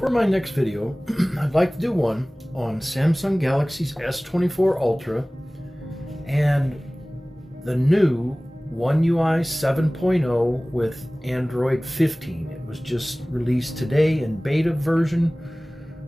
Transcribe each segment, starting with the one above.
for my next video, I'd like to do one on Samsung Galaxy's S24 Ultra and the new One UI 7.0 with Android 15. It was just released today in beta version,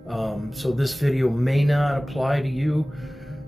um, so this video may not apply to you,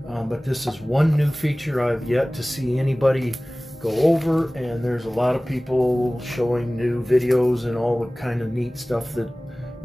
um, but this is one new feature I've yet to see anybody go over, and there's a lot of people showing new videos and all the kind of neat stuff that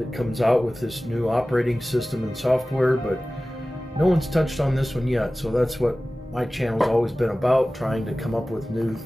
that comes out with this new operating system and software, but no one's touched on this one yet. So that's what my channel's always been about, trying to come up with new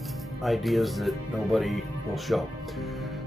ideas that nobody will show.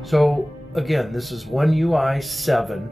So again, this is One UI 7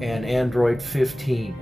and Android 15.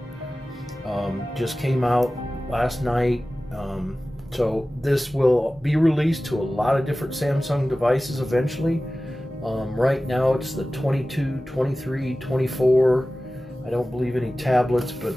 Um, just came out last night. Um, so this will be released to a lot of different Samsung devices eventually. Um, right now it's the 22, 23, 24. I don't believe any tablets, but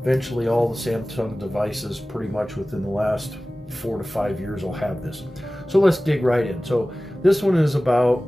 eventually all the Samsung devices pretty much within the last four to five years will have this. So let's dig right in. So this one is about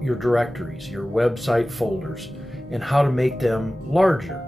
your directories, your website folders, and how to make them larger.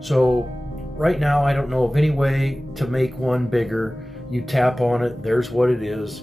So right now I don't know of any way to make one bigger. You tap on it, there's what it is.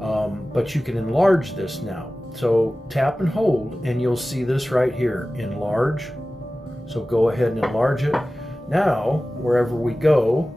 Um, but you can enlarge this now. So tap and hold and you'll see this right here, enlarge. So go ahead and enlarge it. Now, wherever we go,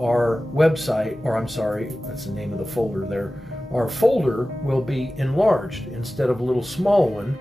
our website, or I'm sorry, that's the name of the folder there, our folder will be enlarged instead of a little small one,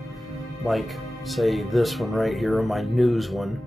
like say this one right here, my news one,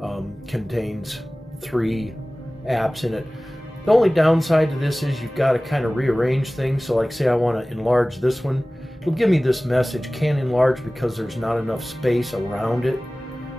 um, contains three apps in it. The only downside to this is you've got to kind of rearrange things. So like say I want to enlarge this one, it'll give me this message, can enlarge because there's not enough space around it.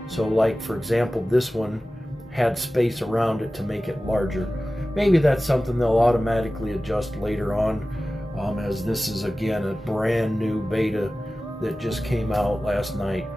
So like for example, this one had space around it to make it larger. Maybe that's something they'll automatically adjust later on um, as this is again a brand new beta that just came out last night.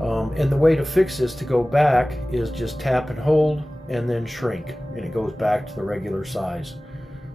Um, and the way to fix this to go back is just tap and hold and then shrink and it goes back to the regular size.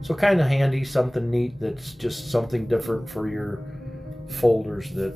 So kind of handy, something neat that's just something different for your folders that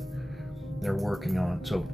they're working on. So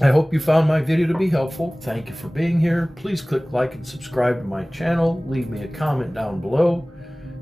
I hope you found my video to be helpful. Thank you for being here. Please click like and subscribe to my channel. Leave me a comment down below.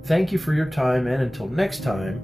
Thank you for your time and until next time,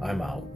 I'm out.